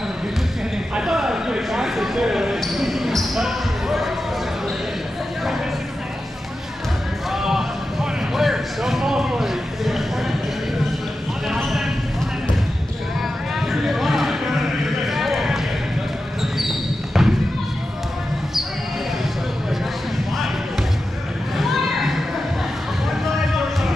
I thought I was doing faster too. Players,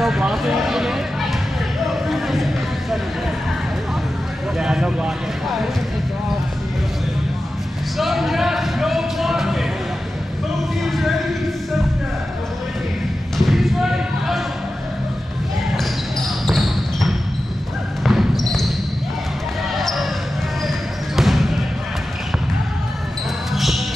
Então, bola tem um